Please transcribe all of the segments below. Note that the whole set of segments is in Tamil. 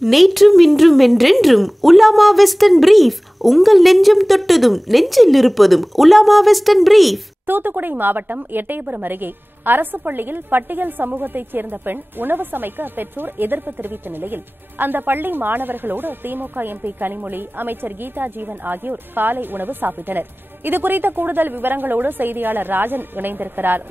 நேற்றும் இன்றும் என்றென்றும் உலாமா வெஸ்டர்ன் பிரீஃப் உங்கள் நெஞ்சம் தொட்டதும் நெஞ்சில் இருப்பதும் உலாமா வெஸ்டர்ன் பிரீஃப். தூத்துக்குடி மாவட்டம் எட்டயபுரம் அருகே அரசு பள்ளியில் பட்டியல் சமூகத்தைச் சேர்ந்த பெண் உணவு சமைக்க பெற்றோர் எதிர்ப்பு தெரிவித்த நிலையில் அந்த பள்ளி மாணவர்களோடு திமுக எம்பி கனிமொழி அமைச்சர் கீதா ஜீவன் ஆகியோர் காலை உணவு சாப்பிட்டனர். இதுகுறித்த கூடுதல் விவரங்களோடு செய்தியாளர் ராஜன் இணைந்திருக்கிறார்.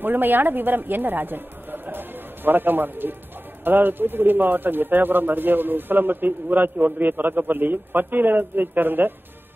முழுமையான விவரம் என்ன ராஜன்? வணக்கம் அதாவது தூத்துக்குடி மாவட்டம் எட்டயபுரம் அருகே உள்ள உக்கலம்பட்டி ஊராட்சி ஒன்றிய தொடக்கப்பள்ளியில் பட்டியலினத்தைச் சேர்ந்த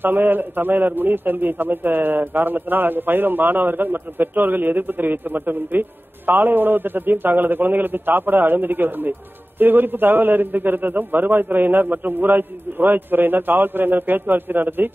சமையல் சமையலர் முனி செல்வி சமைத்த காரணத்தினால் அங்கு பயிலும் மாணவர்கள் மற்றும் பெற்றோர்கள் எதிர்ப்பு தெரிவித்து மட்டுமின்றி காலை உணவு திட்டத்தையும் தங்களது குழந்தைகளுக்கு சாப்பிட அனுமதிக்கவில்லை இது குறித்து தகவல் அறிந்து கருத்ததும் வருவாய்த்துறையினர் மற்றும் ஊராட்சி ஊராட்சித்துறையினர் காவல்துறையினர் பேச்சுவார்த்தை நடத்தி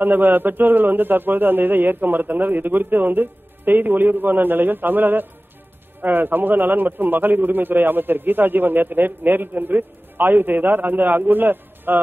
அந்த பெற்றோர்கள் வந்து தற்பொழுது அந்த இதை ஏற்க மறுத்தனர். இது குறித்து வந்து செய்தி ஒளிபரப்பான நிலையில் தமிழக சமூக நலன் மற்றும் மகளிர் உரிமைத்துறை அமைச்சர் கீதா ஜீவன் நேற்று நேரில் சென்று ஆய்வு செய்தார். அந்த அங்குள்ள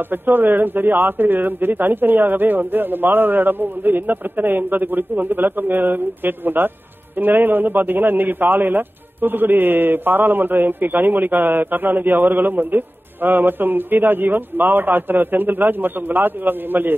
பெற்றோர்களிடம் சரி ஆசிரியர்களிடம் சரி தனித்தனியாகவே வந்து அந்த மாணவர்களிடமும் வந்து என்ன பிரச்சனை என்பது குறித்து வந்து விளக்கம் கேட்டுக்கொண்டார். இந்நிலையில வந்து பாத்தீங்கன்னா இன்னைக்கு காலையில தூத்துக்குடி பாராளுமன்ற எம்பி கனிமொழி க- கருணாநிதி அவர்களும் வந்து மற்றும் கீதா ஜீவன் மாவட்ட ஆட்சியர் செந்தில்ராஜ் மற்றும் விளாத்திகுளம் எம்எல்ஏ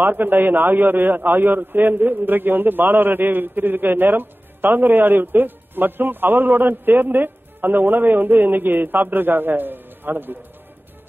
மார்க்கண்டையன் ஆகியோர் ஆகியோர் சேர்ந்து இன்றைக்கு வந்து மாணவர்களிடையே சிறிது நேரம் கலந்துரையாடி விட்டு மற்றும் அவர்களுடன் சேர்ந்து அந்த உணவை வந்து இன்னைக்கு சாப்பிட்டிருக்காங்க ஆனந்தி.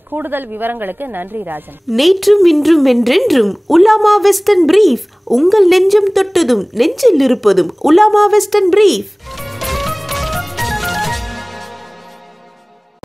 கூடுதல் விவரங்களுக்கு நன்றி ராஜன். நேற்றும் இன்றும் என்றென்றும் உலாமா வெஸ்டர்ன் பிரீஃப் உங்கள் நெஞ்சம் தொட்டதும் நெஞ்சில் இருப்பதும் உலாமா வெஸ்டர்ன் பிரீஃப்